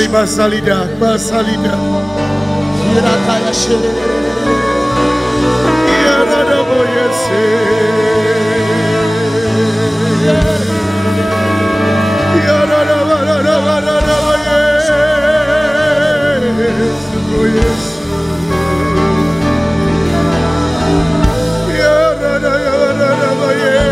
Mali Basalida, Basalida. Yadabo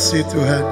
kasih Tuhan.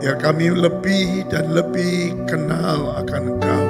Ya kami lebih dan lebih kenal akan Engkau.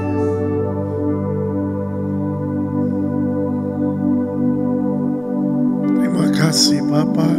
Terima kasih Bapa.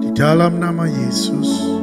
Di dalam nama Yesus,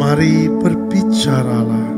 mari berbicaralah.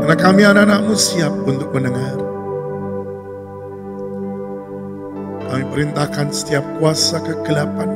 Karena kami anak-anakmu siap untuk mendengar. Perintahkan setiap kuasa kegelapan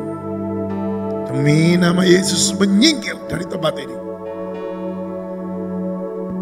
demi nama Yesus menyingkir dari tempat ini.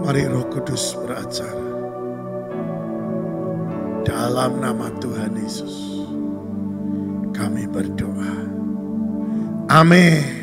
Mari Roh Kudus beracara dalam nama Tuhan Yesus. Kami berdoa. Amin.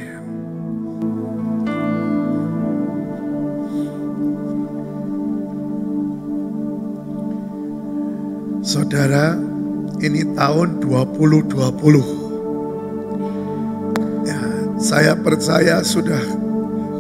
2020. Ya, saya percaya sudah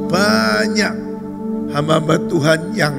banyak hamba-hamba Tuhan yang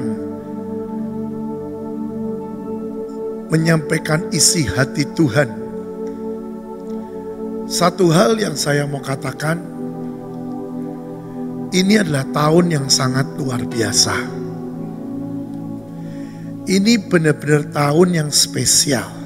menyampaikan isi hati Tuhan. Satu hal yang saya mau katakan, ini adalah tahun yang sangat luar biasa. Ini benar-benar tahun yang spesial.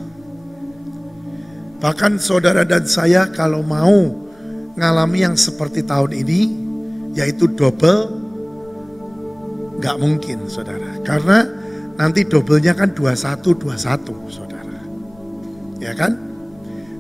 Bahkan saudara dan saya kalau mau ngalami yang seperti tahun ini, yaitu double, nggak mungkin saudara. Karena nanti doublenya kan 21-21 saudara. Ya kan?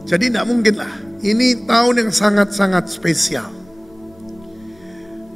Jadi nggak mungkin lah. Ini tahun yang sangat-sangat spesial.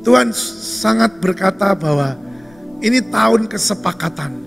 Tuhan sangat berkata bahwa ini tahun kesepakatan.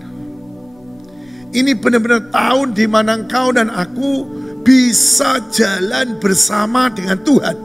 Ini benar-benar tahun di mana engkau dan aku bisa jalan bersama dengan Tuhan.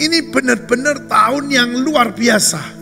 Ini benar-benar tahun yang luar biasa.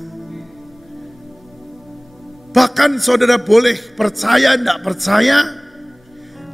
Bahkan saudara boleh percaya tidak percaya,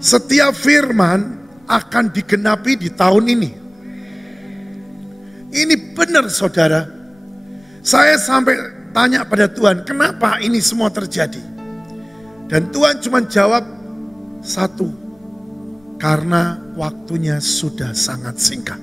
setiap firman akan digenapi di tahun ini. Ini benar saudara. Saya sampai tanya pada Tuhan, kenapa ini semua terjadi? Dan Tuhan cuma jawab satu, karena waktunya sudah sangat singkat.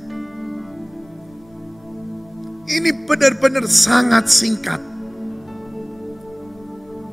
Ini benar-benar sangat singkat.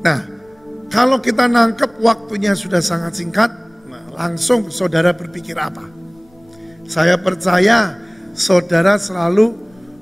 Nah, kalau kita nangkep waktunya sudah sangat singkat, nah langsung saudara berpikir apa? Saya percaya saudara selalu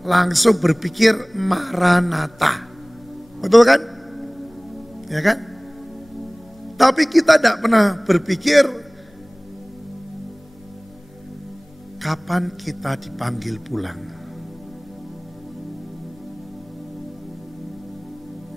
langsung berpikir Maranatha. Betul kan? Ya kan? Tapi kita tidak pernah berpikir kapan kita dipanggil pulang.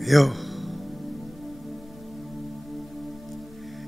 Yo.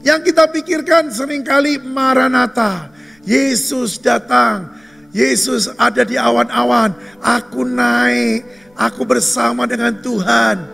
Yang kita pikirkan sering kali Maranatha. Yesus datang. Yesus ada di awan-awan. Aku naik. Aku bersama dengan Tuhan.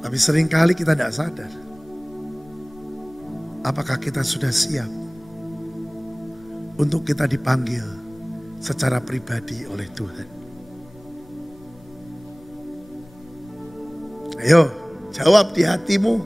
Tapi sering kali kita tidak sadar. Apakah kita sudah siap untuk kita dipanggil secara pribadi oleh Tuhan? Ayo, jawab di hatimu.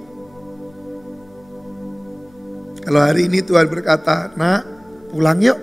Kalau hari ini Tuhan berkata, nak pulang yuk.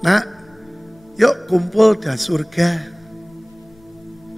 Nak, yuk kumpul dah surga.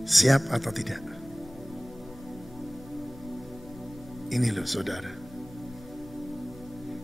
Siap atau tidak? Ini loh saudara.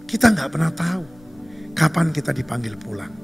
Kita nggak pernah tahu kapan kita dipanggil pulang.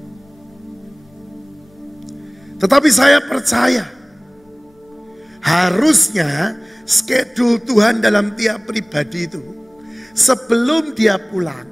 Tetapi saya percaya harusnya schedule Tuhan dalam tiap pribadi itu sebelum dia pulang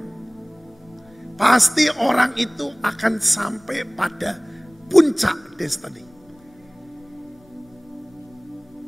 pasti orang itu akan sampai pada puncak destiny.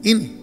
Ini.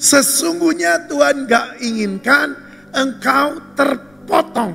Sesungguhnya Tuhan gak inginkan engkau terpotong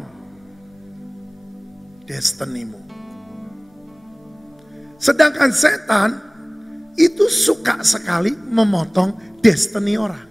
destinimu. Sedangkan setan itu suka sekali memotong destiny orang.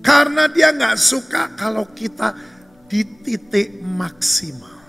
Karena dia nggak suka kalau kita di titik maksimal.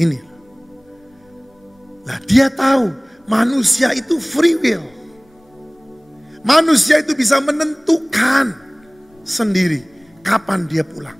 Ini. Nah dia tahu manusia itu free will. Manusia itu bisa menentukan sendiri kapan dia pulang.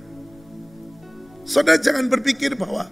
Saudara jangan berpikir bahwa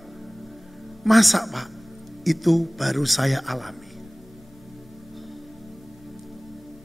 masa pak itu baru saya alami.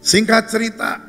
Singkat cerita,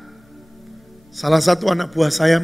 salah satu anak buah saya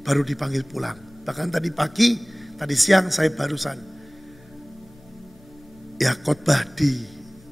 baru dipanggil pulang. Bahkan tadi pagi, tadi siang saya barusan ya khotbah di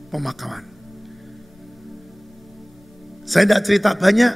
pemakaman. Saya tidak cerita banyak,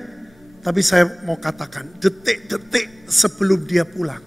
tapi saya mau katakan detik-detik sebelum dia pulang.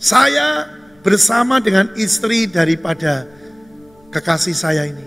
Saya bersama dengan istri daripada kekasih saya ini.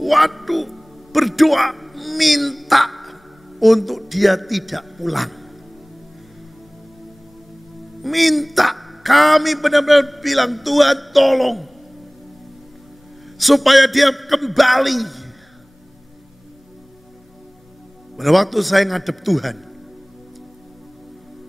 Waduh, berdoa minta untuk dia tidak pulang. Minta kami benar-benar bilang Tuhan tolong supaya dia kembali. Pada waktu saya ngadep Tuhan,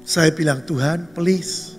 saya bilang Tuhan please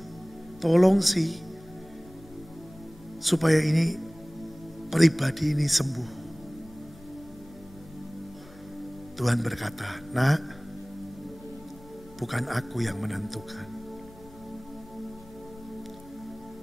tolong sih supaya ini pribadi ini sembuh. Tuhan berkata, nak, bukan aku yang menentukan.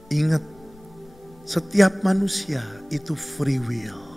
Ingat, setiap manusia itu free will.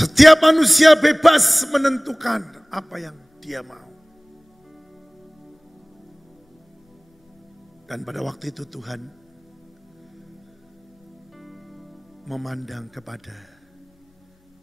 Setiap manusia bebas menentukan apa yang dia mau. Dan pada waktu itu Tuhan memandang kepada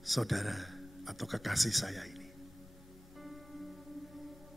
saudara atau kekasih saya ini.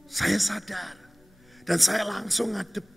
Saya sadar dan saya langsung ngadep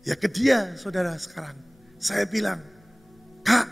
ya ke dia saudara sekarang. Saya bilang, kak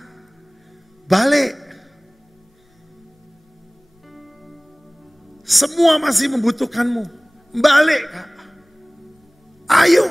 balik. Semua masih membutuhkanmu. Balik kak. Ayo.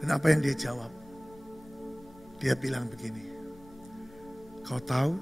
Dan apa yang dia jawab? Dia bilang begini, kau tahu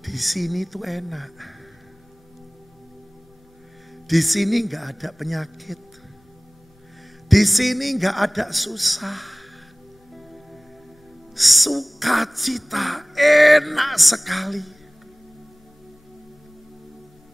di sini tuh enak. Di sini nggak ada penyakit. Di sini nggak ada susah. Sukacita enak sekali.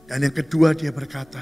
Dan yang kedua dia berkata,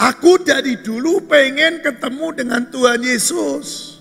aku dari dulu pengen ketemu dengan Tuhan Yesus.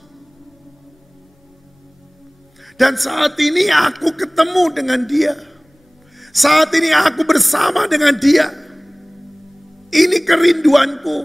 Dan saat ini aku ketemu dengan dia. Saat ini aku bersama dengan dia. Ini kerinduanku.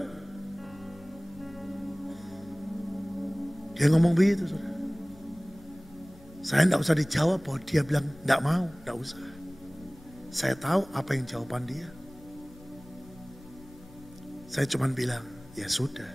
Dia ngomong begitu. Saya tidak usah dijawab bahwa dia bilang tidak mau, tidak usah. Saya tahu apa yang jawaban dia. Saya cuma bilang, ya sudah.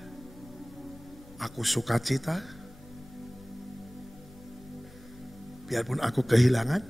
Aku suka cita, biarpun aku kehilangan,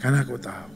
karena aku tahu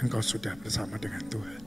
engkau sudah bersama dengan Tuhan.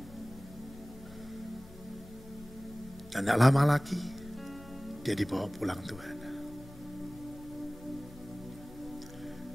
Dan tidak lama lagi dia dibawa pulang Tuhan.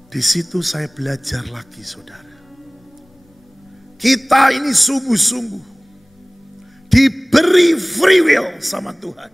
Di situ saya belajar lagi saudara. Kita ini sungguh-sungguh diberi free will sama Tuhan.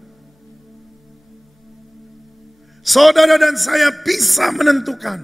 Saudara dan saya bisa menentukan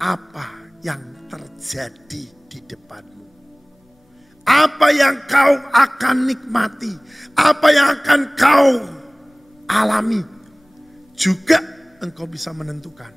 apa yang terjadi di depanmu. Apa yang kau akan nikmati, apa yang akan kau alami, juga engkau bisa menentukan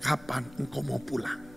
kapan engkau mau pulang.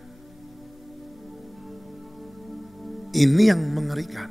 Ini yang mengerikan.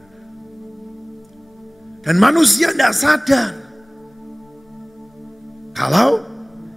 Dan manusia tidak sadar. Kalau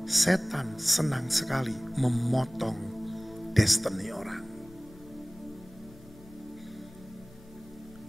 setan senang sekali memotong destiny orang.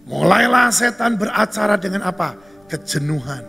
Mulailah setan beracara dengan apa? Kejenuhan.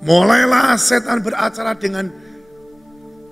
Mulailah setan beracara dengan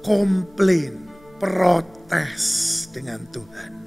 komplain, protes dengan Tuhan.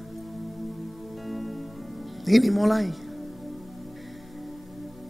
Ini mulai.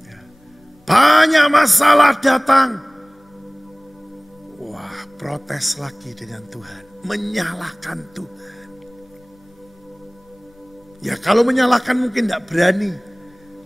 Ya. Banyak masalah datang. Wah, protes lagi dengan Tuhan. Menyalahkan Tuhan. Ya kalau menyalahkan mungkin tidak berani.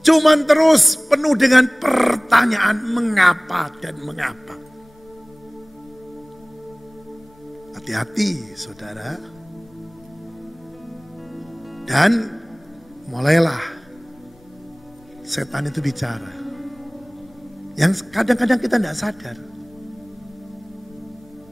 Cuman terus penuh dengan pertanyaan mengapa dan mengapa. Hati-hati saudara. Dan mulailah setan itu bicara. Yang kadang-kadang kita tidak sadar.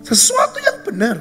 Sesuatu yang benar.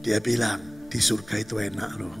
Dia bilang di surga itu enak loh.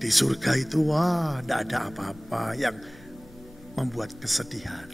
Di surga itu wah tidak ada apa-apa yang membuat kesedihan.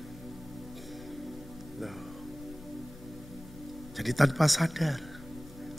Loh. Jadi tanpa sadar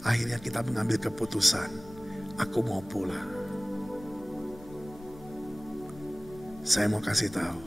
akhirnya kita mengambil keputusan. Aku mau pulang. Saya mau kasih tahu.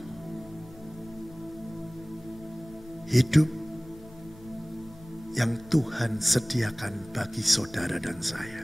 Hidup yang Tuhan sediakan bagi saudara dan saya.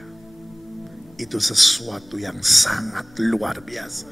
Itu sesuatu yang sangat luar biasa.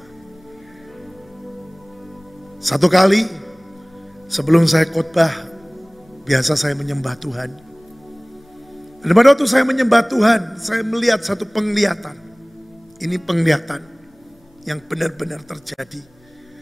Satu kali sebelum saya khotbah, biasa saya menyembah Tuhan. Dan pada waktu saya menyembah Tuhan, saya melihat satu penglihatan. Ini penglihatan yang benar-benar terjadi.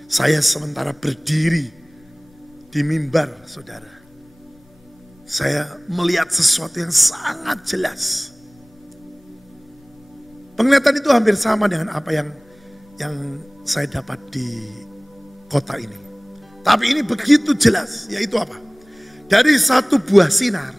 Saya sementara berdiri di mimbar, saudara. Saya melihat sesuatu yang sangat jelas. Penglihatan itu hampir sama dengan apa yang yang saya dapat di kota ini. Tapi ini begitu jelas, yaitu apa? Dari satu buah sinar,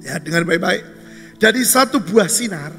ya dengan baik-baik, dari satu buah sinar,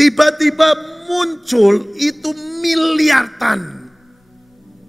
Tiba-tiba muncul itu miliaran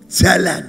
jalan.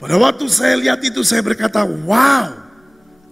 Pada waktu saya lihat itu saya berkata, wow,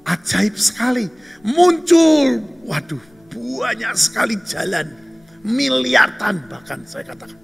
ajaib sekali. Muncul, waduh, banyak sekali jalan. Miliaran bahkan saya katakan.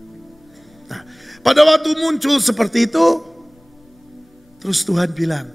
Nah, pada waktu muncul seperti itu, terus Tuhan bilang,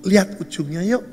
lihat ujungnya yuk.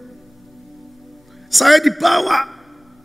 Saya dibawa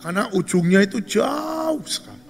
karena ujungnya itu jauh sekali.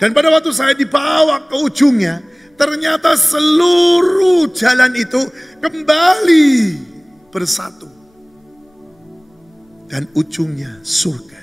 Dan pada waktu saya dibawa ke ujungnya, ternyata seluruh jalan itu kembali bersatu. Dan ujungnya surga.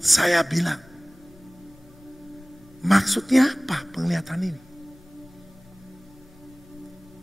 Saya bilang, maksudnya apa penglihatan ini?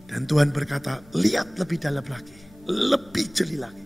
Dan Tuhan berkata, lihat lebih dalam lagi, lebih jeli lagi.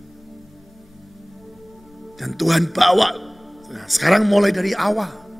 Dan Tuhan bawa. Nah, sekarang mulai dari awal.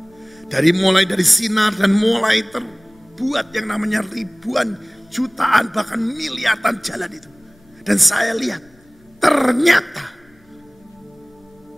Dari mulai dari sinar dan mulai terbuat yang namanya ribuan, jutaan, bahkan miliaran jalan itu. Dan saya lihat, ternyata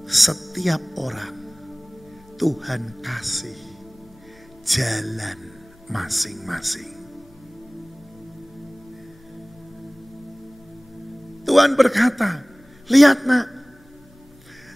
setiap orang Tuhan kasih jalan masing-masing. Tuhan berkata, lihat nak,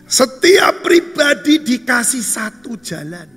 setiap pribadi dikasih satu jalan.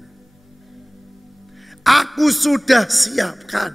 Aku sudah siapkan.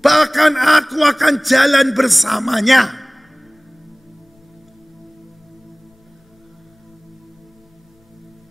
Bahkan aku akan jalan bersamanya.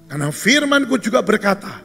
Karena firmanku juga berkata,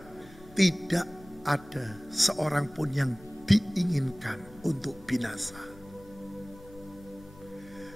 tidak ada seorang pun yang diinginkan untuk binasa.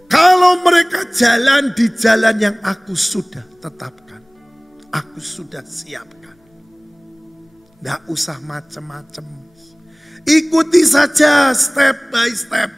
Kalau mereka jalan di jalan yang aku sudah tetapkan. Aku sudah siapkan. Tidak usah macam-macam. Ikuti saja step by step.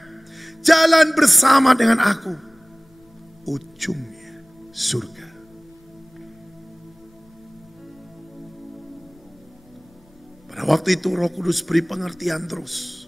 Jalan bersama dengan aku. Ujungnya surga. Pada waktu itu roh kudus beri pengertian terus.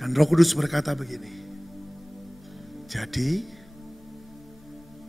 Dan roh kudus berkata begini. Jadi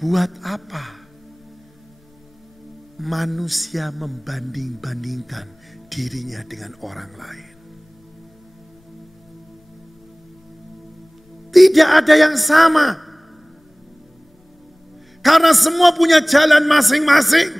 buat apa manusia membanding-bandingkan dirinya dengan orang lain? Tidak ada yang sama. Karena semua punya jalan masing-masing.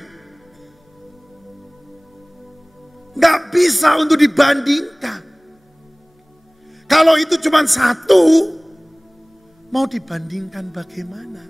Gak bisa untuk dibandingkan. Kalau itu cuma satu, mau dibandingkan bagaimana?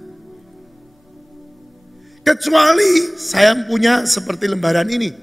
Kecuali saya punya seperti lembaran ini.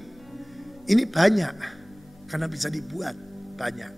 Ini banyak, karena bisa dibuat banyak.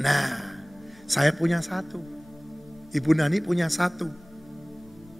Nah, saya punya satu. Ibu Nani punya satu.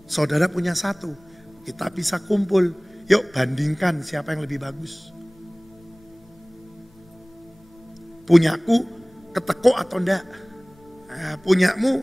Saudara punya satu. Kita bisa kumpul. Yuk bandingkan siapa yang lebih bagus. Punyaku ketekuk atau enggak. Nah, punyamu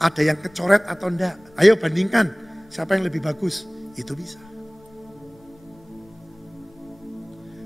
ada yang kecoret atau enggak. Ayo bandingkan siapa yang lebih bagus. Itu bisa.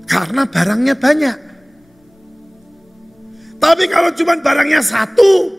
Karena barangnya banyak. Tapi kalau cuma barangnya satu,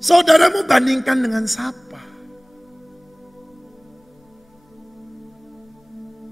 saudaramu bandingkan dengan siapa?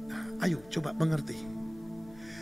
Nah, ayo coba mengerti.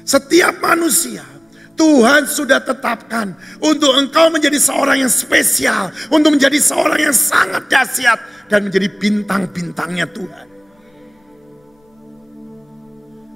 Setiap manusia Tuhan sudah tetapkan untuk engkau menjadi seorang yang spesial, untuk menjadi seorang yang sangat dahsyat dan menjadi bintang-bintangnya Tuhan.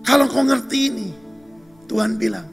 Kalau kau ngerti ini, Tuhan bilang,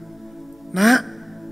"Nak,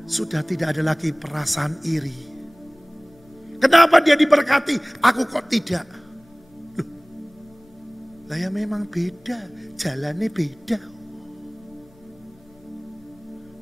sudah tidak ada lagi perasaan iri." Kenapa dia diberkati? Aku kok tidak? Lah ya memang beda, jalannya beda.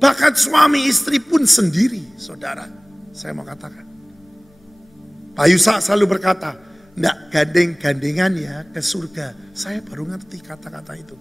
Bahkan suami istri pun sendiri, saudara. Saya mau katakan. Pak Yusak selalu berkata, enggak gandeng-gandengan ya ke surga. Saya baru ngerti kata-kata itu.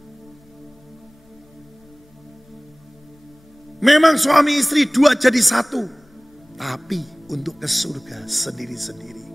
Memang suami istri dua jadi satu. Tapi untuk ke surga sendiri-sendiri.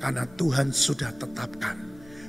Karena Tuhan sudah tetapkan,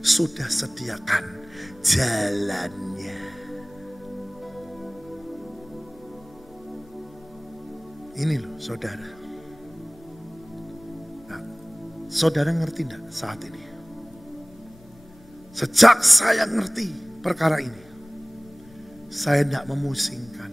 sudah sediakan jalannya. Ini loh saudara. Nah, saudara ngerti enggak saat ini? Sejak saya ngerti perkara ini. Saya enggak memusingkan.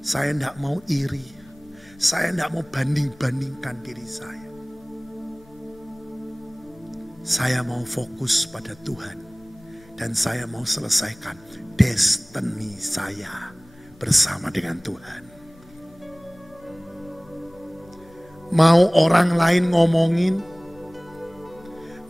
Saya enggak mau iri. Saya enggak mau banding-bandingkan diri saya. Saya mau fokus pada Tuhan. Dan saya mau selesaikan destiny saya bersama dengan Tuhan. Mau orang lain ngomongin,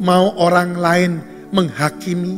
mau orang lain menghakimi,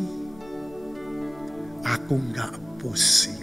aku nggak pusing.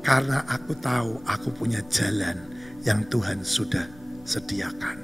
Karena aku tahu aku punya jalan yang Tuhan sudah sediakan.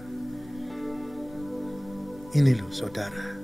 Ini loh saudara.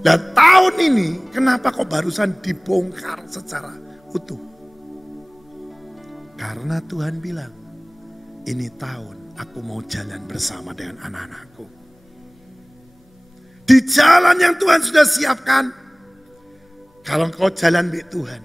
Nah tahun ini kenapa kok barusan dibongkar secara utuh? Karena Tuhan bilang, ini tahun aku mau jalan bersama dengan anak-anakku. Di jalan yang Tuhan sudah siapkan, kalau engkau jalan baik Tuhan,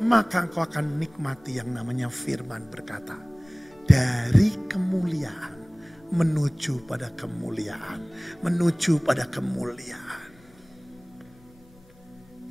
maka engkau akan nikmati yang namanya firman berkata, dari kemuliaan menuju pada kemuliaan, menuju pada kemuliaan.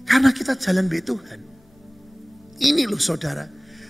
Karena kita jalan baik Tuhan. Ini loh saudara,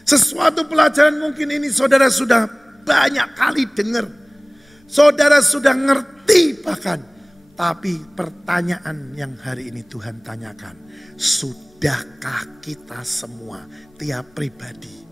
sesuatu pelajaran mungkin ini saudara sudah banyak kali dengar. Saudara sudah ngerti bahkan. Tapi pertanyaan yang hari ini Tuhan tanyakan. Sudahkah kita semua tiap pribadi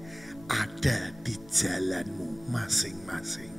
ada di jalanmu masing-masing?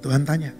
Tuhan tanya.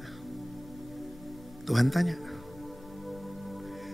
Tuhan tanya.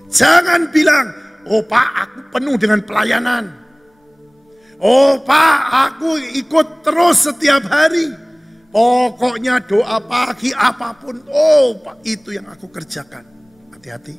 Jangan bilang, oh pak aku penuh dengan pelayanan. Oh pak aku ikut terus setiap hari. Pokoknya doa pagi apa pun. Oh pak itu yang aku kerjakan. Hati-hati.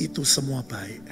Itu semua baik.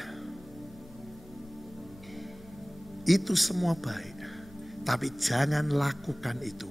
Itu semua baik. Tapi jangan lakukan itu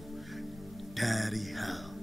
dari hal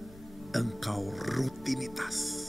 engkau rutinitas.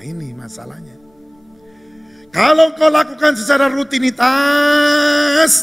Nah ini masalahnya. Kalau kau lakukan secara rutinitas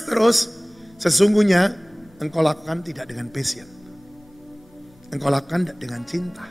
terus, sesungguhnya engkau lakukan tidak dengan passion. Engkau lakukan dengan cinta.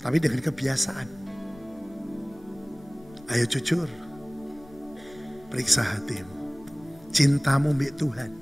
Tapi dengan kebiasaan. Ayo jujur. Periksa hatimu. Cintamu mbak Tuhan.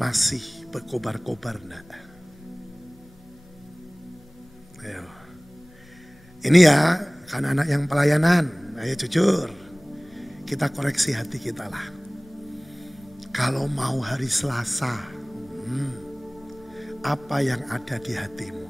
Masih berkobar-kobar enggak? Ayo. Ini ya, kan anak yang pelayanan. Ayo jujur. Kita koreksi hati kita lah. Kalau mau hari Selasa, hmm, apa yang ada di hatimu?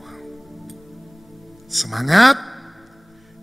Semangat.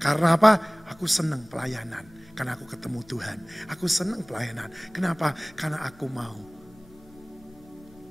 Karena apa? Aku senang pelayanan. Karena aku ketemu Tuhan. Aku senang pelayanan. Kenapa? Karena aku mau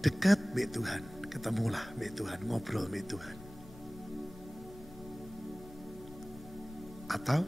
dekat dengan Tuhan. Ketemulah dengan Tuhan. Ngobrol dengan Tuhan. Atau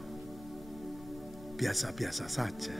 biasa-biasa saja.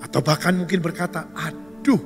Atau bahkan mungkin berkata, aduh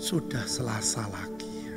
sudah selasa lagi.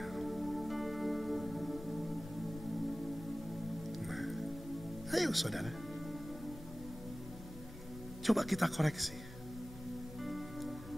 Nah, ayo saudara. Coba kita koreksi.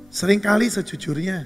Seringkali sejujurnya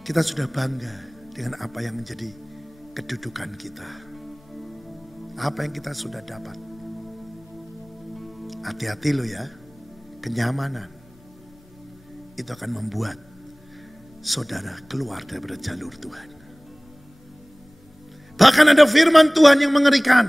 kita sudah bangga dengan apa yang menjadi kedudukan kita. Apa yang kita sudah dapat. Hati-hati lo ya, kenyamanan itu akan membuat saudara keluar daripada jalur Tuhan. Bahkan ada firman Tuhan yang mengerikan.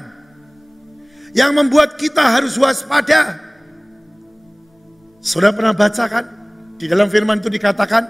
Yang membuat kita harus waspada. Saudara pernah baca kan? Di dalam firman itu dikatakan,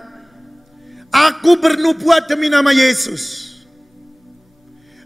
Aku bernubuat demi nama Yesus.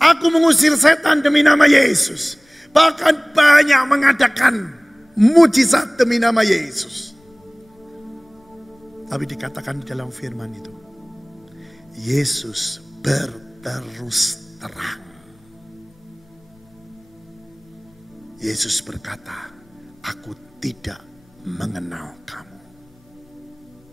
Aku mengusir setan demi nama Yesus. Bahkan banyak mengadakan mujizat demi nama Yesus. Tapi dikatakan di dalam firman itu, Yesus berterus terang. Yesus berkata, aku tidak mengenal kamu.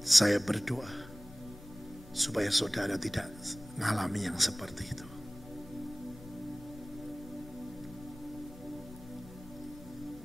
Saya berdoa supaya saudara tidak mengalami yang seperti itu.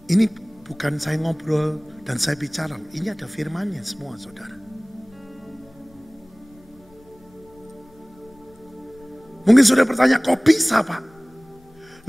Ini bukan saya ngobrol dan saya bicara, ini ada firmannya semua saudara. Mungkin sudah bertanya, kok bisa pak?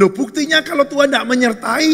Loh buktinya kalau Tuhan tidak menyertai,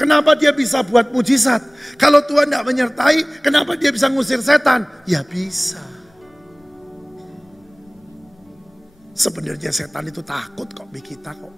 kenapa dia bisa buat mujizat? Kalau Tuhan tidak menyertai, kenapa dia bisa ngusir setan? Ya bisa. Sebenarnya setan itu takut kok di kita kok.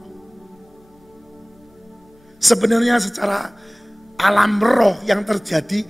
Sebenarnya secara alam roh yang terjadi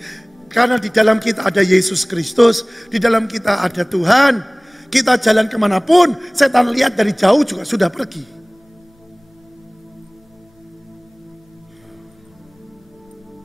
karena di dalam kita ada Yesus Kristus, di dalam kita ada Tuhan. Kita jalan ke mana pun, setan lihat dari jauh juga sudah pergi.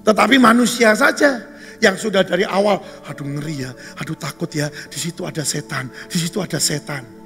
Tetapi manusia saja yang sudah dari awal, aduh ngeri ya, aduh takut ya, di situ ada setan, di situ ada setan.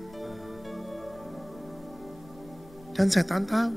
Dan setan tahu.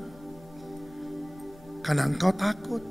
Karena engkau takut.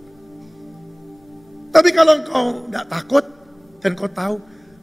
Tapi kalau engkau tidak takut dan kau tahu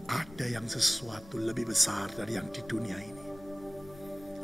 ada yang sesuatu lebih besar dari yang di dunia ini.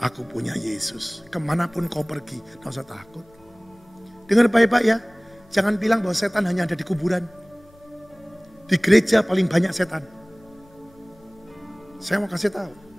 Aku punya Yesus. Ke mana pun kau pergi, tidak usah takut. Dengar baik-baik ya. Jangan bilang bahwa setan hanya ada di kuburan. Di gereja paling banyak setan. Saya mau kasih tahu.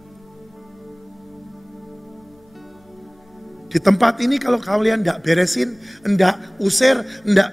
Di tempat ini kalau kalian tidak beresin, tidak usir, tidak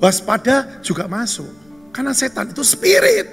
waspada juga masuk. Karena setan itu spirit.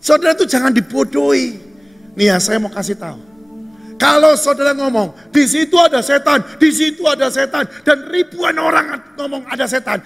Saudara itu jangan dibodohi. Nih ya saya mau kasih tahu. Kalau saudara ngomong, di situ ada setan, di situ ada setan, dan ribuan orang ngomong ada setan,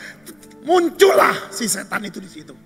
muncullah si setan itu di situ.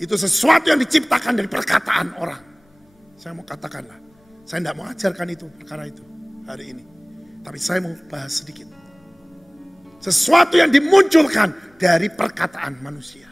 Itu sesuatu yang diciptakan dari perkataan orang. Saya mau katakanlah. Saya tidak mau ajarkan itu perkara itu hari ini. Tapi saya mau bahas sedikit. Sesuatu yang dimunculkan dari perkataan manusia.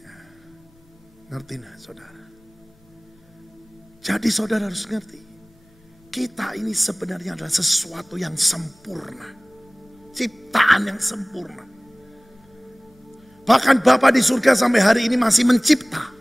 Ya, ngerti nah saudara? Jadi saudara harus ngerti. Kita ini sebenarnya adalah sesuatu yang sempurna. Ciptaan yang sempurna. Bahkan Bapak di surga sampai hari ini masih mencipta.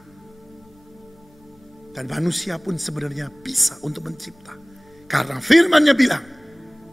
Dan manusia pun sebenarnya bisa untuk mencipta. Karena firmannya bilang,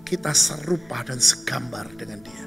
kita serupa dan segambar dengan dia.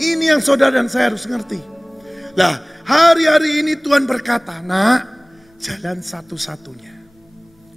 Ini yang saudara dan saya harus ngerti. Lah hari-hari ini Tuhan berkata, nak jalan satu-satunya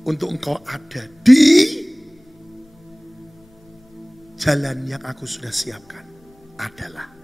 untuk engkau ada di jalan yang aku sudah siapkan adalah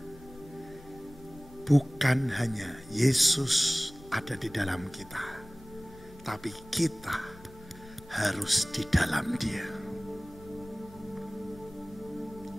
bukan hanya Yesus ada di dalam kita, tapi kita harus di dalam Dia.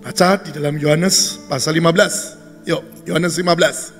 Baca di dalam Yohanes pasal 15. Yuk, Yohanes 15.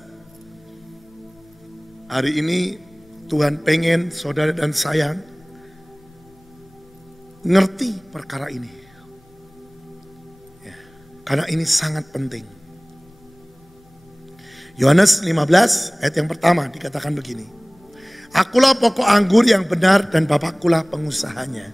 Hari ini Tuhan pengen saudara dan sayang ngerti perkara ini. Ya, karena ini sangat penting. Yohanes 15 ayat yang pertama dikatakan begini. Akulah pokok anggur yang benar dan Bapakkulah pengusahanya.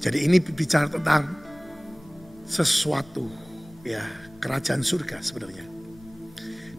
Jadi ini bicara tentang sesuatu ya kerajaan surga sebenarnya.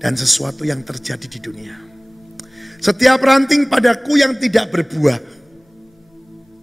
Dan sesuatu yang terjadi di dunia. Setiap ranting padaku yang tidak berbuah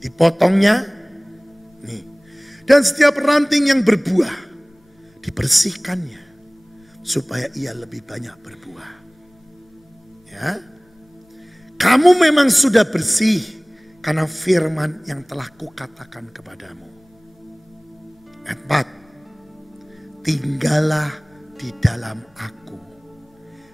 dipotongnya. Nih. Dan setiap ranting yang berbuah dibersihkannya supaya ia lebih banyak berbuah. Ya. Kamu memang sudah bersih karena firman yang telah kukatakan kepadamu. Empat, tinggallah di dalam aku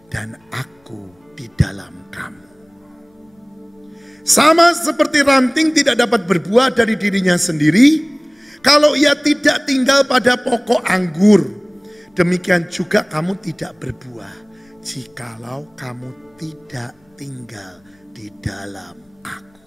dan aku di dalam kamu. Sama seperti ranting tidak dapat berbuah dari dirinya sendiri, kalau ia tidak tinggal pada pokok anggur, demikian juga kamu tidak berbuah, jikalau kamu tidak tinggal di dalam aku.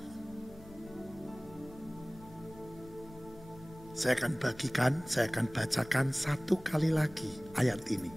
Saya akan bagikan, saya akan bacakan satu kali lagi ayat ini.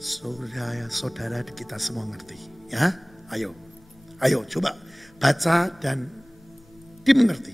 Saudara, saudara kita semua ngerti, ya? Ayo, ayo coba baca dan dimengerti.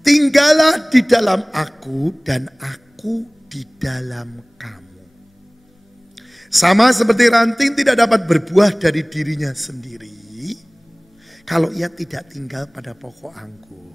Tinggallah di dalam aku dan aku di dalam kamu. Sama seperti ranting tidak dapat berbuah dari dirinya sendiri. Kalau ia tidak tinggal pada pokok anggur.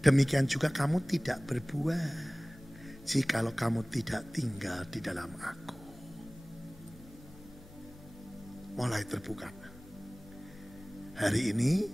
Demikian juga kamu tidak berbuah. Jikalau kamu tidak tinggal di dalam aku. Mulai terbuka. Hari ini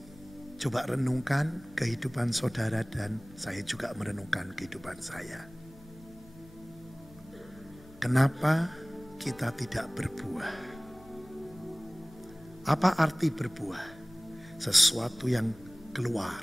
coba renungkan kehidupan saudara dan saya juga merenungkan kehidupan saya. Kenapa kita tidak berbuah? Apa arti berbuah? Sesuatu yang keluar,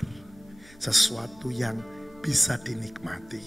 sesuatu yang bisa dinikmati,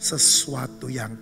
sesuatu yang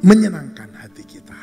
menyenangkan hati kita.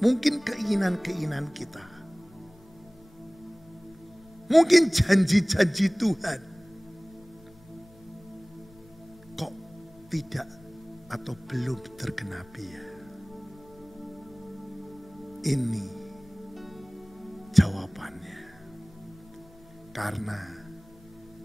Mungkin keinginan-keinginan kita Mungkin janji-janji Tuhan. Kok tidak atau belum tergenapi ya? Ini jawabannya. Karena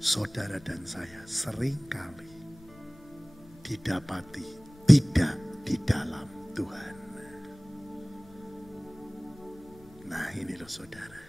saudara dan saya sering kali didapati tidak di dalam Tuhan. Nah ini loh saudara.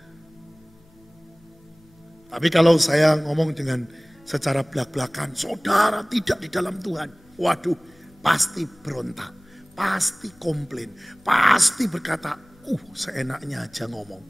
Tapi kalau saya ngomong dengan secara belak-belakan, saudara tidak di dalam Tuhan. Waduh, pasti berontak, pasti komplain, pasti berkata, uh seenaknya aja ngomong.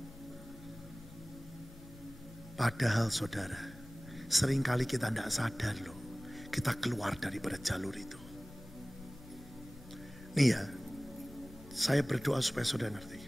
Padahal saudara, sering kali kita tidak sadar loh, kita keluar daripada jalur itu. Nih ya, saya berdoa supaya saudara ngerti.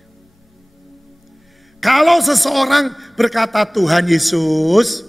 Kalau seseorang berkata Tuhan Yesus,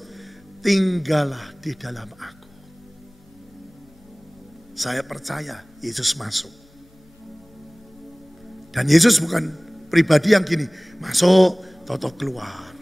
tinggallah di dalam aku. Saya percaya Yesus masuk. Dan Yesus bukan pribadi yang gini, masuk, toto keluar.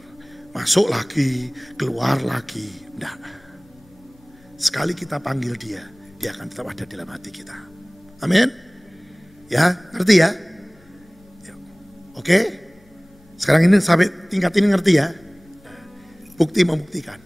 Masuk lagi, keluar lagi. Enggak. Sekali kita panggil dia, dia akan tetap ada dalam hati kita. Amin. Ya, ngerti ya? ya. Oke? Sekarang ini sampai tingkat ini ngerti ya? Bukti membuktikan.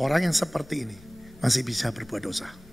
Orang yang seperti ini masih bisa berbuat dosa.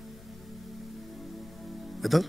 Betul?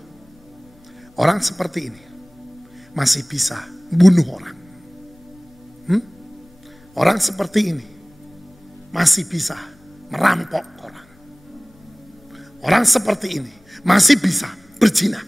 Orang seperti ini masih bisa bunuh orang. Hmm? Orang seperti ini masih bisa merampok orang. Orang seperti ini masih bisa berzina.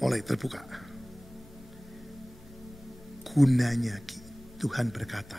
Mulai terbuka. Gunanya Tuhan berkata,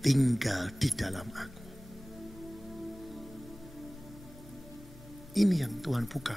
tinggal di dalam aku. Ini yang Tuhan buka.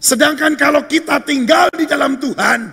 Sedangkan kalau kita tinggal di dalam Tuhan,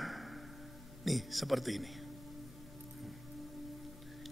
nih seperti ini.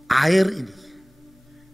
Air ini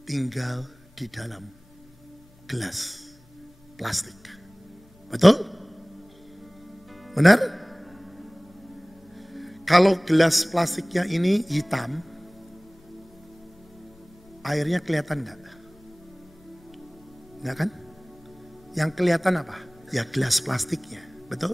tinggal di dalam gelas plastik. Betul? Benar? Kalau gelas plastiknya ini hitam, airnya kelihatan enggak? Enggak kan? Yang kelihatan apa? Ya gelas plastiknya, betul?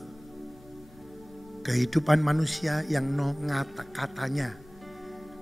Kehidupan manusia yang no ngata katanya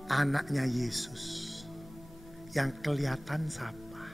anaknya Yesus. Yang kelihatan siapa?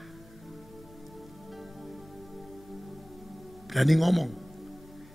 Berani ngomong.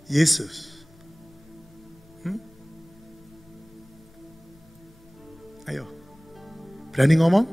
Yesus. Hmm? Ayo. Berani ngomong?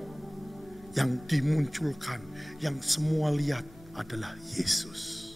Yang dimunculkan, yang semua lihat adalah Yesus.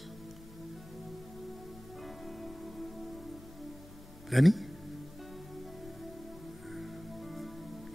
Berani?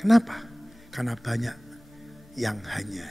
Kenapa? Karena banyak yang hanya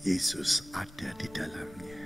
Yesus ada di dalamnya.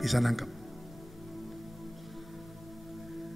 Bisa nangkep?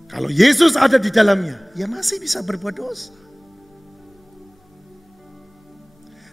Kalau Yesus ada di dalamnya, ya masih bisa berbuat dosa.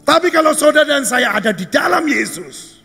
Tapi kalau saudara dan saya ada di dalam Yesus,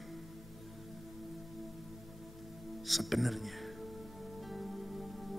sebenarnya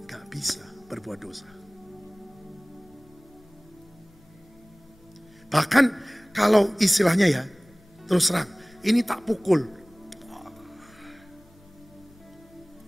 nggak bisa berbuat dosa. Bahkan kalau istilahnya ya, terus terang, ini tak pukul,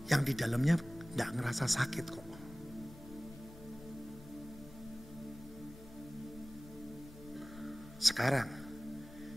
yang di dalamnya tidak ngerasa sakit kok. Sekarang,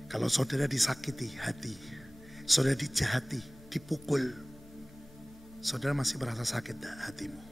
kalau saudara disakiti hati, saudara dijahati, dipukul, saudara masih merasa sakit hatimu?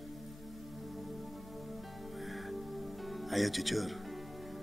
Ayo jujur,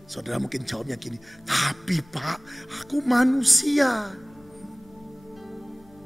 saudara mungkin jawabnya gini, tapi pak, aku manusia.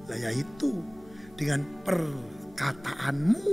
Lah ya itu, dengan per perkataanmu.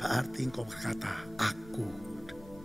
Berarti engkau berkata, aku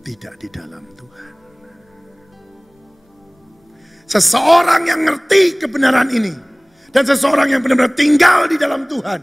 tidak di dalam Tuhan. Seseorang yang ngerti kebenaran ini. Dan seseorang yang benar-benar tinggal di dalam Tuhan.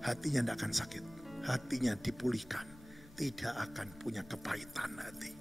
Hatinya tidak akan sakit. Hatinya dipulihkan. Tidak akan punya kepahitan hati.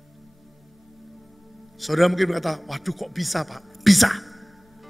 Saudara mungkin berkata, waduh kok bisa pak? Bisa.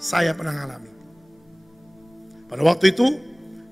Saya pernah alami. Pada waktu itu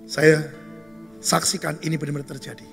saya saksikan ini benar-benar terjadi.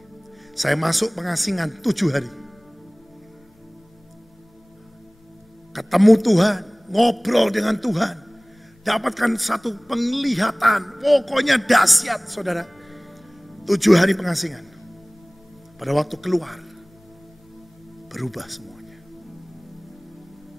Saya masuk pengasingan tujuh hari. Ketemu Tuhan, ngobrol dengan Tuhan. Dapatkan satu penglihatan, pokoknya dahsyat saudara. Tujuh hari pengasingan. Pada waktu keluar, berubah semuanya.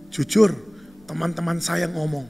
Jujur, teman-teman saya ngomong,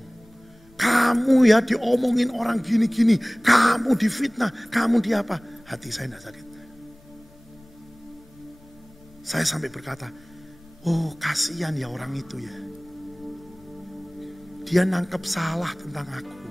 kamu ya diomongin orang gini-gini, kamu difitnah, kamu di apa? Hati saya tidak sakit. Saya sampai berkata, oh kasihan ya orang itu ya. Dia nangkep salah tentang aku.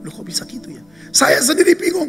Loh kok bisa gitu ya? Saya sendiri bingung.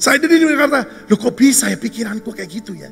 Saya sendiri berkata, loh kok bisa ya pikiranku kayak gitu ya?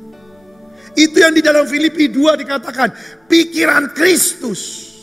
Itu yang di dalam Filipi 2 dikatakan, pikiran Kristus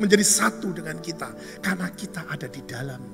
menjadi satu dengan kita karena kita ada di dalam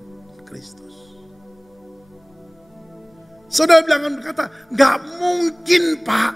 Kristus. Saudara bilang berkata, nggak mungkin pak.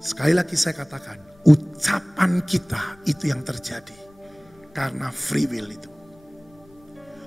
Sekali lagi saya katakan, ucapan kita itu yang terjadi karena free will itu.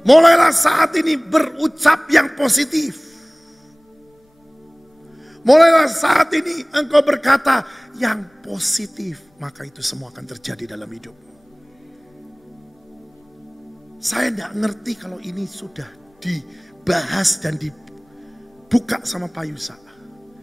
Mulailah saat ini berucap yang positif. Mulailah saat ini engkau berkata yang positif, maka itu semua akan terjadi dalam hidupmu. Saya tidak ngerti kalau ini sudah dibahas dan dibuka sama Pak Yusa.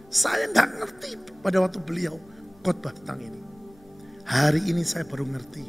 Saya tidak ngerti pada waktu beliau khotbah tentang ini. Hari ini saya baru ngerti.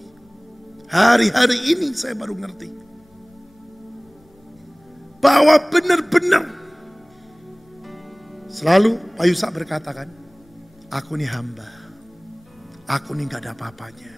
Hari-hari ini saya baru ngerti. Bahwa benar-benar Selalu Pak Yusak berkata aku ini hamba. Aku ini gak ada apa-apanya.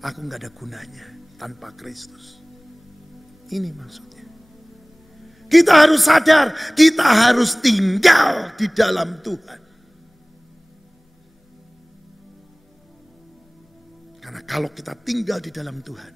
Aku gak ada gunanya tanpa Kristus. Ini maksudnya. Kita harus sadar, kita harus tinggal di dalam Tuhan. Karena kalau kita tinggal di dalam Tuhan,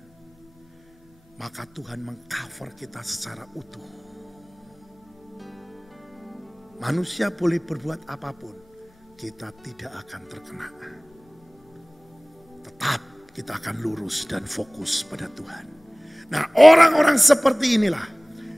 maka Tuhan mengcover kita secara utuh. Manusia boleh berbuat apa pun, kita tidak akan terkena. Tetap kita akan lurus dan fokus pada Tuhan. Nah orang-orang seperti inilah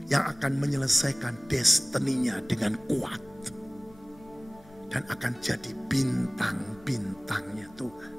yang akan menyelesaikan destininya dengan kuat. Dan akan jadi bintang-bintangnya Tuhan.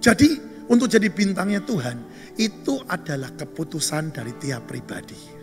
Jadi untuk jadi bintangnya Tuhan itu adalah keputusan dari tiap pribadi.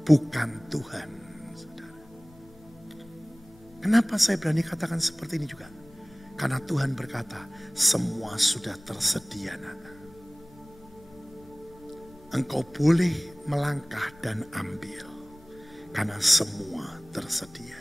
Bukan Tuhan Kenapa saya berani katakan seperti ini juga? Karena Tuhan berkata, semua sudah tersedia nak. Engkau boleh melangkah dan ambil. Karena semua tersedia.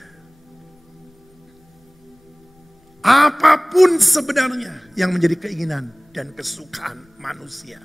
Apa pun sebenarnya yang menjadi keinginan dan kesukaan manusia.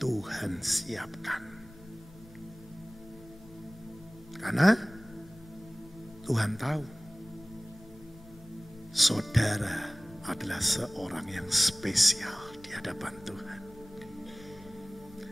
Tuhan siapkan. Karena Tuhan tahu saudara adalah seorang yang spesial di hadapan Tuhan.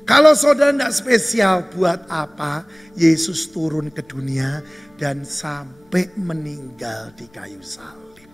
Kalau saudara tidak spesial, buat apa Yesus turun ke dunia dan sampai meninggal di kayu salib?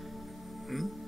Hmm?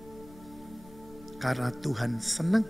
Karena Tuhan senang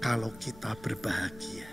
kalau kita berbahagia.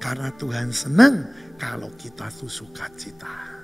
Karena Tuhan senang kalau kita tuh suka cita.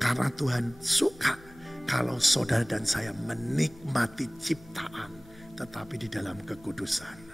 Karena Tuhan suka kalau saudara dan saya menikmati ciptaan tetapi di dalam kekudusan.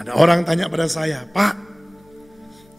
Ada orang tanya pada saya, Pak,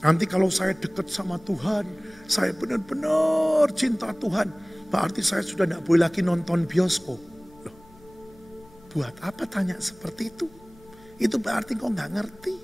nanti kalau saya dekat sama Tuhan, saya benar-benar cinta Tuhan, berarti saya sudah tidak boleh lagi nonton bioskop. Buat apa tanya seperti itu? Itu berarti kau nggak ngerti.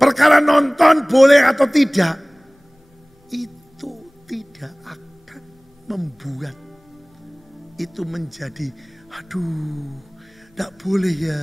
Perkara nonton boleh atau tidak, itu tidak akan membuat itu menjadi, aduh, tidak boleh ya.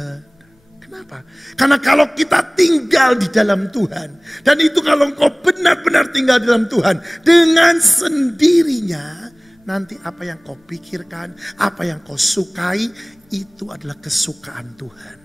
Kenapa? Karena kalau kita tinggal di dalam Tuhan, dan itu kalau engkau benar-benar tinggal di dalam Tuhan, dengan sendirinya, nanti apa yang kau pikirkan, apa yang kau sukai, itu adalah kesukaan Tuhan.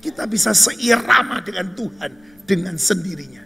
Kita bisa seirama dengan Tuhan dengan sendirinya.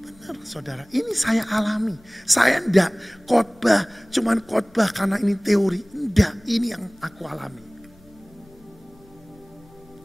Benar saudara, ini saya alami. Saya enggak khotbah, cuman khotbah karena ini teori. Enggak, ini yang aku alami.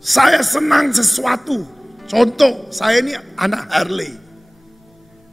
Saya senang sesuatu. Contoh, saya ini anak Harley.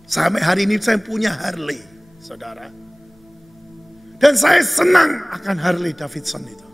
Sampai hari ini saya punya Harley, saudara. Dan saya senang akan Harley Davidson itu.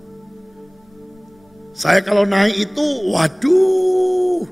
Saya kalau naik itu, waduh,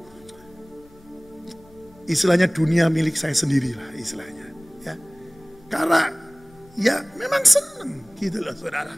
istilahnya dunia milik saya sendiri lah istilahnya. Ya, karena ya memang senang gitu loh saudara.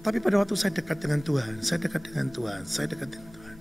Tapi pada waktu saya dekat dengan Tuhan, saya dekat dengan Tuhan, saya dekat dengan Tuhan.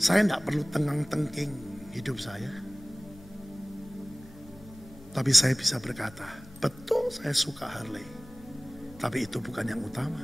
Saya tidak perlu tengang-tengking hidup saya. Tapi saya bisa berkata, betul saya suka Harley. Tapi itu bukan yang utama.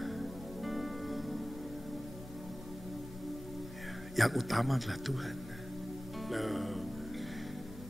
Yang utama adalah Tuhan.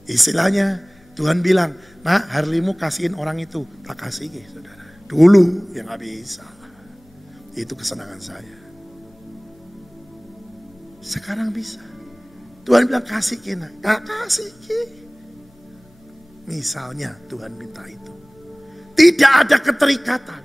Istilahnya Tuhan bilang, nah Harlimu kasihin orang itu. Tak kasih saudara. Dulu yang gak bisa. Itu kesenangan saya. Sekarang bisa. Tuhan bilang kasih kena. Gak kasih Misalnya Tuhan minta itu. Tidak ada keterikatan.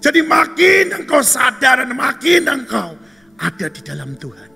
Jadi makin engkau sadar dan makin engkau ada di dalam Tuhan.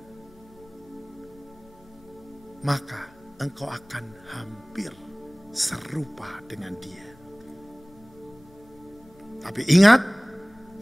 maka engkau akan hampir serupa dengan dia. Tapi ingat,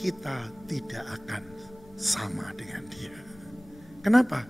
kita tidak akan sama dengan dia. Kenapa?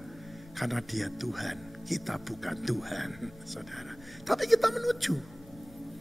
Karena dia Tuhan, kita bukan Tuhan, saudara. Tapi kita menuju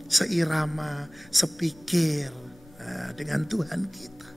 seirama, sepikir eh, dengan Tuhan kita.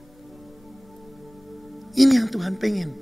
Ini yang Tuhan pengen.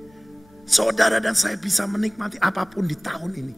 Saudara dan saya bisa menikmati apa pun di tahun ini.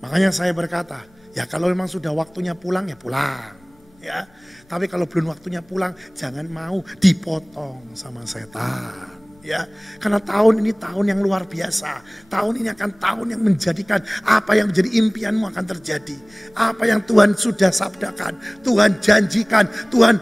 Makanya saya berkata, ya kalau memang sudah waktunya pulang ya pulang. Ya, tapi kalau belum waktunya pulang jangan mau dipotong sama setan. Ya, karena tahun ini tahun yang luar biasa. Tahun ini akan tahun yang menjadikan apa yang menjadi impianmu akan terjadi. Apa yang Tuhan sudah sabdakan, Tuhan janjikan, Tuhan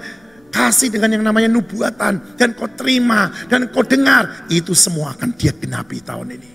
kasih dengan yang namanya nubuatan dan kau terima dan kau dengar itu semua akan dia genapi tahun ini.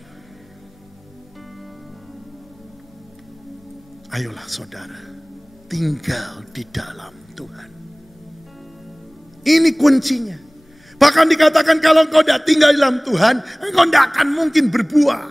Ayolah saudara, tinggal di dalam Tuhan. Ini kuncinya. Bahkan dikatakan kalau engkau tidak tinggal dalam Tuhan, engkau tidak akan mungkin berbuah.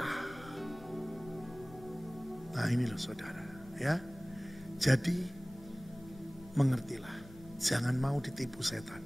Nah ini loh saudara, ya. Jadi mengertilah, jangan mau ditipu setan.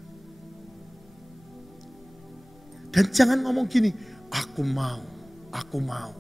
Dan jangan ngomong gini, aku mau, aku mau.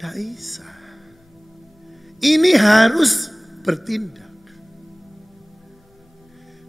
Tidak bisa. Ini harus bertindak.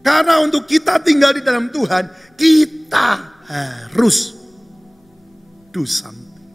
Karena untuk kita tinggal di dalam Tuhan, kita harus do something.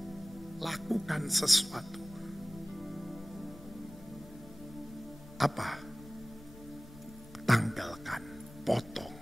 Lakukan sesuatu. Apa? Tanggalkan, potong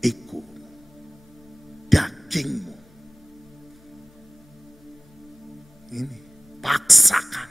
ego, dagingmu. Ini paksakan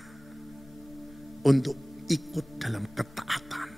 untuk ikut dalam ketaatan.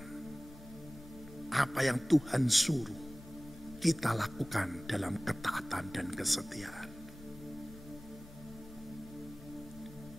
Apa yang Tuhan suruh kita lakukan dalam ketaatan dan kesetiaan.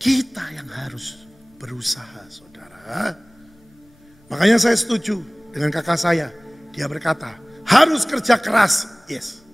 Kita yang harus berusaha, saudara. Makanya saya setuju dengan kakak saya. Dia berkata, harus kerja keras. Yes.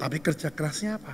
Tapi kerja kerasnya apa?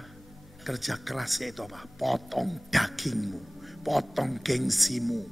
Kerja kerasnya itu apa? Potong dagingmu, potong gengsimu.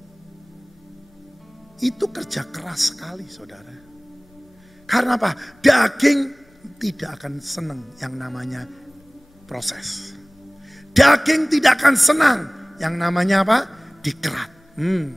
Itu kerja keras sekali saudara. Karena apa? Daging tidak akan senang yang namanya proses. Daging tidak akan senang yang namanya apa? Dikerat. Hmm.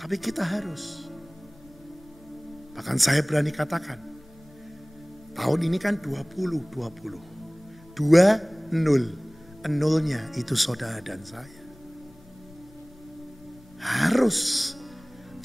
Tapi kita harus. Bahkan saya berani katakan. Tahun ini kan 20, 20. 2, 0. Nolnya itu saudara dan saya. Harus.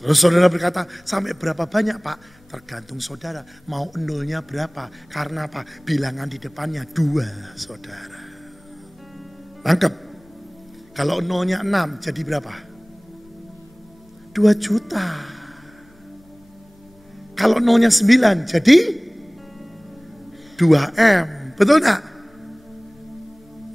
Terus saudara berkata, sampai berapa banyak pak? Tergantung saudara, mau nolnya berapa? Karena apa? Bilangan di depannya dua saudara. Tangkap. Kalau nolnya enam jadi berapa? Dua juta. Kalau nolnya sembilan jadi dua M. Betul enggak?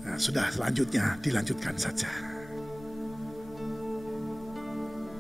Nah, sudah selanjutnya dilanjutkan saja.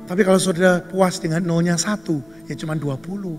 Tapi kalau saudara puas dengan nolnya satu, ya cuma 20.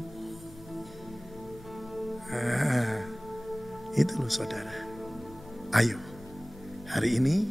Nah, itu loh saudara. Ayo, hari ini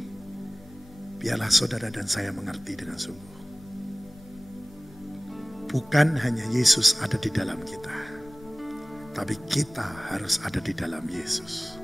biarlah saudara dan saya mengerti dengan sungguh. Bukan hanya Yesus ada di dalam kita. Tapi kita harus ada di dalam Yesus.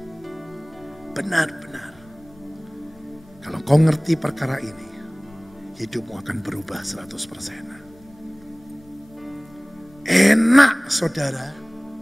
Benar-benar. Kalau kau ngerti perkara ini, hidupmu akan berubah 100%. Enak saudara,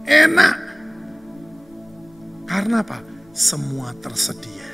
enak. Karena apa? Semua tersedia.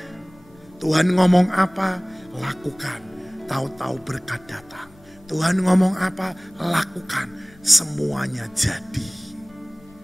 Tuhan ngomong apa, lakukan. Tahu-tahu berkat datang. Tuhan ngomong apa, lakukan. Semuanya jadi.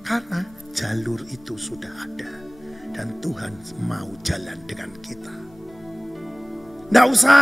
Karena jalur itu sudah ada. Dan Tuhan mau jalan dengan kita. Tidak usah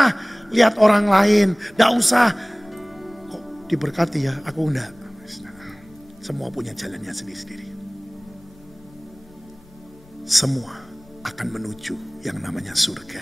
lihat orang lain. Tidak usah kok diberkati ya, aku enggak. Semua punya jalannya sendiri-sendiri. Semua akan menuju yang namanya surga.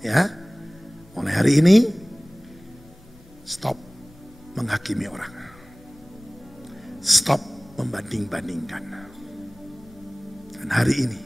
Ya, mulai hari ini stop menghakimi orang. Stop membanding-bandingkan. Dan hari ini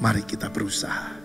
mari kita berusaha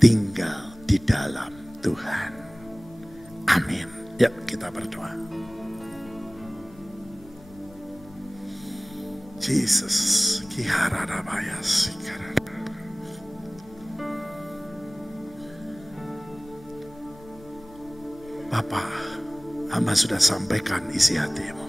tinggal di dalam Tuhan. Amin. Yuk kita berdoa. Jesus, kiharadabaya sikarada. Bapa, hamba sudah sampaikan isi hatimu.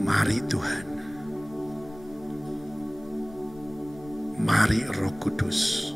Mari Tuhan. Mari Roh Kudus.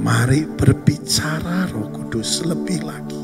Mari berbicara Roh Kudus lebih lagi.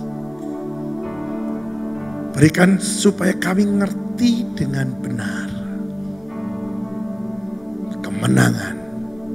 Berikan supaya kami ngerti dengan benar. Kemenangan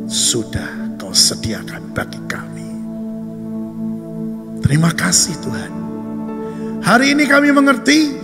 sudah kau sediakan bagi kami. Terima kasih Tuhan. Hari ini kami mengerti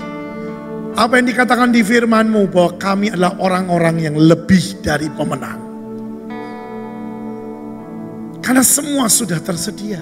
apa yang dikatakan di firman-Mu bahwa kami adalah orang-orang yang lebih dari pemenang. Karena semua sudah tersedia.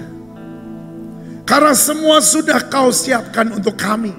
Karena semua sudah kau siapkan untuk kami.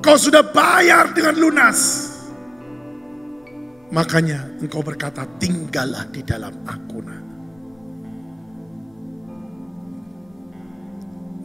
Kau sudah bayar dengan lunas. Makanya engkau berkata tinggallah di dalam aku nak.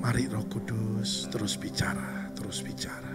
Mari roh kudus terus bicara, terus bicara.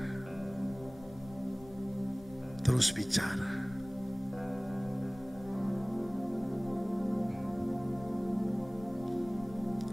Terus bicara.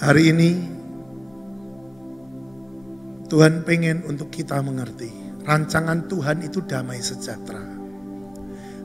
Hari ini Tuhan pengen untuk kita mengerti. Rancangan Tuhan itu damai sejahtera.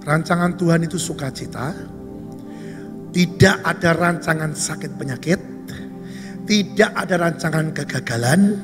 Rancangan Tuhan itu sukacita. Tidak ada rancangan sakit penyakit. Tidak ada rancangan kegagalan.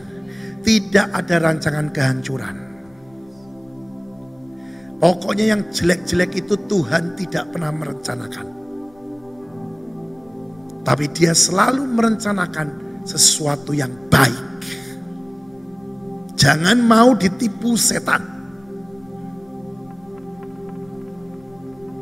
Tidak ada rancangan kehancuran. Pokoknya yang jelek-jelek itu Tuhan tidak pernah merencanakan. Tapi dia selalu merencanakan sesuatu yang baik. Jangan mau ditipu setan.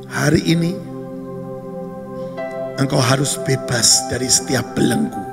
Hari ini engkau harus bebas dari setiap belenggu.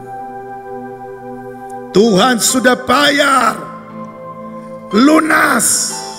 Tuhan sudah bayar lunas.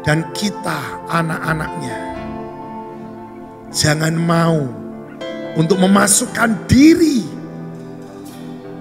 Dan kita anak-anaknya jangan mau untuk memasukkan diri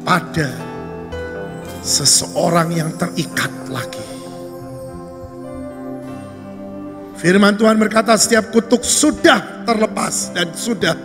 pada seseorang yang terikat lagi. Firman Tuhan berkata setiap kutuk sudah terlepas dan sudah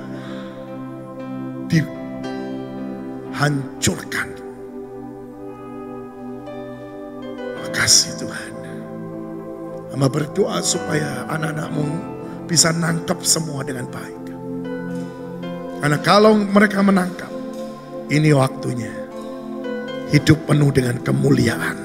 dihancurkan. Hamba berdoa supaya anak-anakmu bisa nangkap semua dengan baik. Karena kalau mereka menangkap, ini waktunya hidup penuh dengan kemuliaan.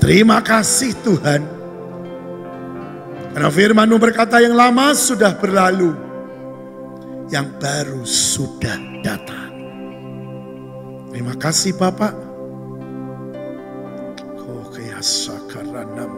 Terima kasih Tuhan. Karena firmanmu berkata yang lama sudah berlalu. Yang baru sudah datang. Terima kasih Bapak. Oh sakarana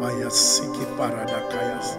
maya siki parada kayas.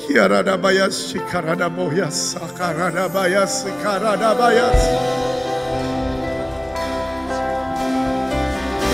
Hiarada bayas shikarada boyas sakarada bayas sikarada bayas.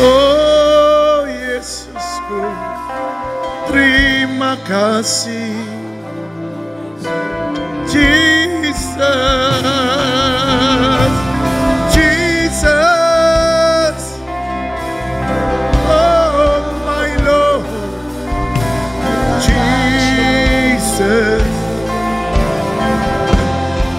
Oh Yesusku, terima kasih. Jesus, Jesus.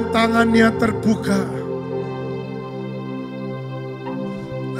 Tuhan tangannya terbuka.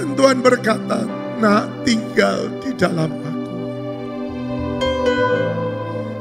Dan Tuhan berkata, nak tinggal di dalam aku.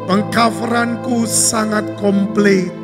Pengcoveranku sangat komplit.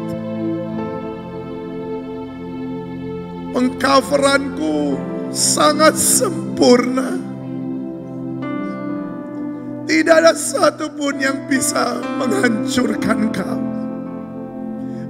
Pengcoveranku sangat sempurna. Tidak ada satupun yang bisa menghancurkan kau.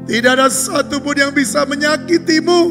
Tidak ada satupun yang bisa menyakitimu.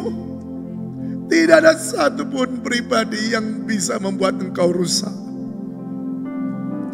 Tidak ada satupun pribadi yang bisa membuat engkau rusak.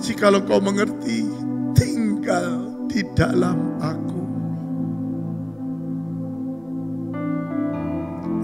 Jikalau kau mengerti, tinggal di dalam aku.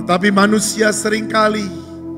Tetapi manusia sering kali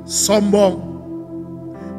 sombong,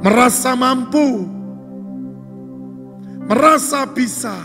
merasa mampu, merasa bisa,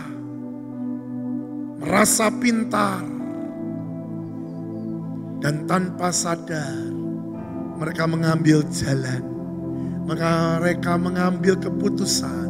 merasa pintar, dan tanpa sadar mereka mengambil jalan, mereka mengambil keputusan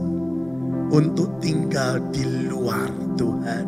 untuk tinggal di luar Tuhan.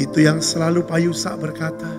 Itu yang selalu Pak Yusa berkata,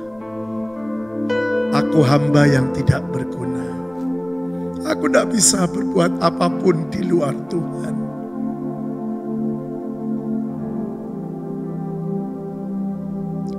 Aku hamba yang tidak berguna. Aku tidak bisa berbuat apa pun di luar Tuhan.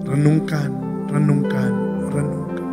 Renungkan, renungkan, renungkan.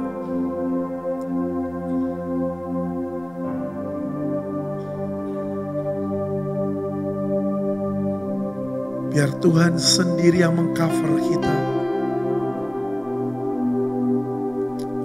Biar Tuhan sendiri yang mengcover kita.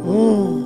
Oh,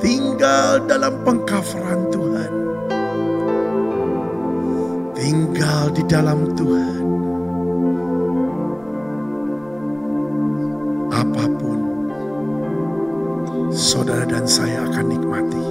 tinggal dalam pengcoveran Tuhan. Tinggal di dalam Tuhan. Apa pun saudara dan saya akan nikmati.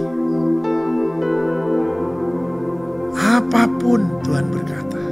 Apa pun Tuhan berkata.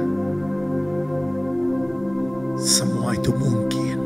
Semua itu mungkin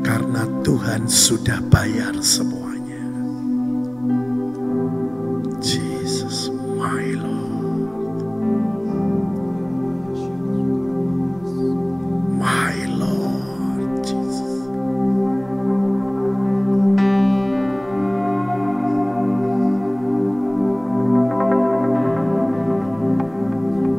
karena Tuhan sudah bayar semuanya.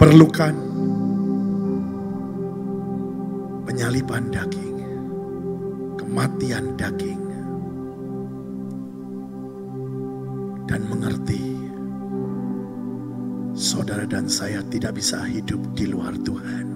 Yang diperlukan penyaliban daging, kematian daging, dan mengerti saudara dan saya tidak bisa hidup di luar Tuhan.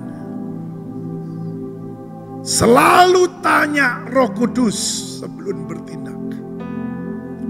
Selalu tanya Roh Kudus sebelum bertindak.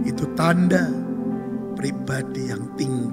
Itu tanda pribadi yang tinggal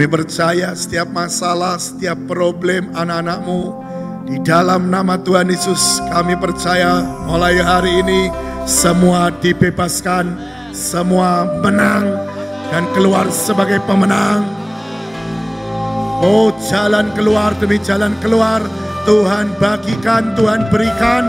Kami percaya setiap masalah, setiap problem anak-anakmu di dalam nama Tuhan Yesus kami percaya mulai hari ini semua dibebaskan, semua menang dan keluar sebagai pemenang. Oh jalan keluar demi jalan keluar Tuhan bagikan, Tuhan berikan.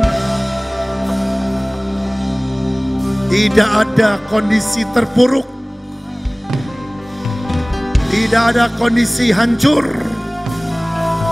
Tidak ada kondisi terpuruk. Tidak ada kondisi hancur.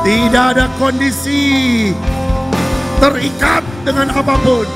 Tidak ada kondisi terikat dengan apa pun.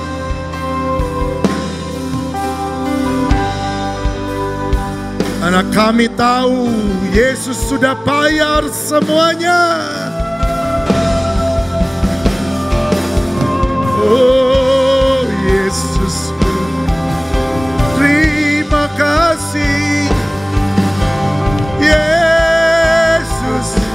Karena kami tahu Yesus sudah bayar semuanya. Oh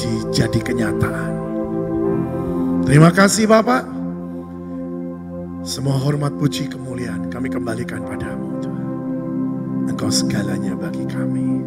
janji jadi kenyataan. Terima kasih Bapak. Semua hormat puji kemuliaan kami kembalikan padamu Tuhan. Engkau segalanya bagi kami.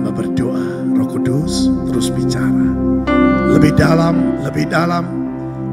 Hamba berdoa, Roh Kudus terus bicara. Lebih dalam, lebih dalam.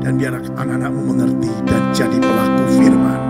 Dan biar anak-anakmu mengerti dan jadi pelaku firman.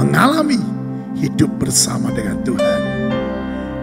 Mengalami hidup bersama dengan Tuhan.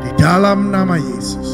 Di dalam nama Yesus,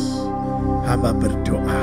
hamba berdoa.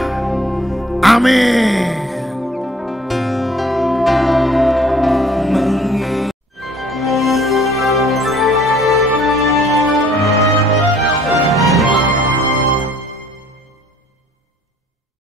Amin.